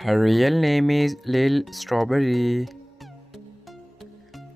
Her real name is Lil Strawberry.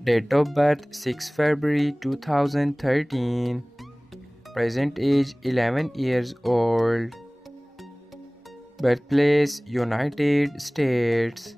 Date of birth 6 February 2013. Present age 11 years old. Birthplace United States.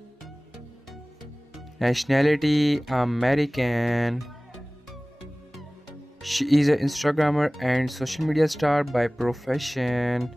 Nationality American. She is an Instagrammer and social media star by profession.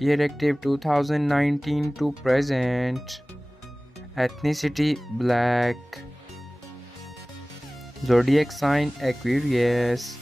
Year active 2019 to present. Ethnicity Black. Zodiac sign Aquarius.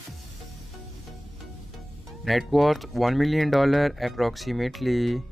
Net worth $1 million approximately.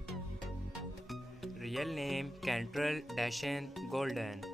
Real name Kentrell DeSean Gaulden.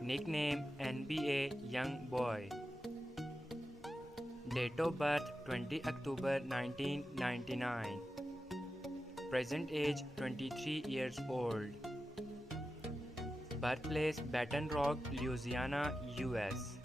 Nickname NBA Young Boy. Date of birth 20 October 1999. Present age 23 years old. Birthplace Baton Rouge, Louisiana, US.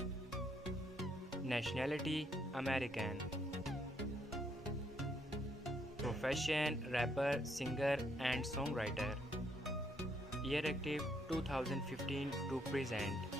Nationality American. Profession rapper, singer, and songwriter. Year active 2015 to present.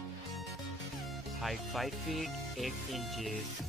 Height 5 feet 8 inches.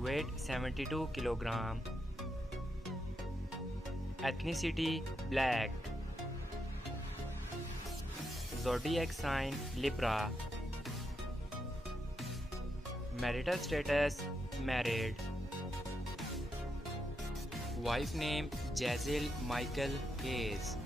Weight 72 kilogram. Ethnicity black. Zodiac sign Libra. Marital status married. Wife name Jazil Michael Hayes.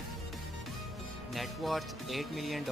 Net worth $8 million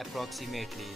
approximately.